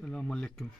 Selamünaleyküm.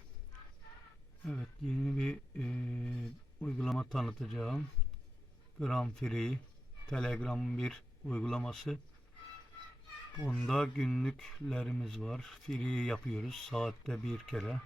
Evet yeni bir e, uygulama tanıtacağım. Gram Free Telegram bir uygulaması. Onda günlüklerimiz var. Free yapıyoruz saatte bir kere.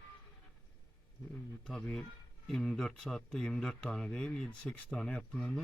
E, tabii 24 saatte 24 tane değil 7-8 tane yaptığında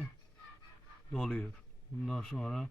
doluyor. Bundan sonra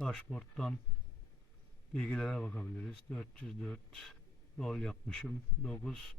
dashboard'dan bilgilere bakabiliriz. 404 rol yapmışım. 9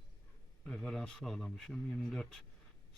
referans sağlamışım. 24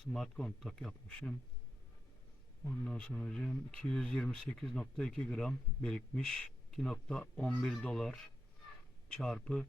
smart kontak yapmışım. Ondan sonra hocam 228.2 gram birikmiş. 2.11 dolar çarpı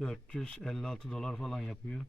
456 dolar falan yapıyor.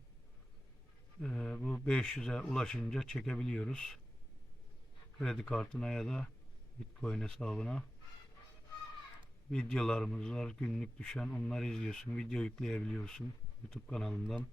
Ee, bu 500'e ulaşınca çekebiliyoruz. Kredi kartına ya da Bitcoin hesabına videolarımız var. Günlük düşen onları izliyorsun. Video yükleyebiliyorsun. YouTube kanalından.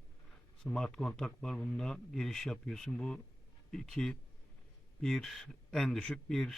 Smart kontak var. Bunda giriş yapıyorsun. Bu 2 bir en düşük bir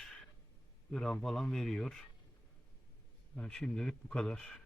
gram falan veriyor. Yani şimdilik bu kadar.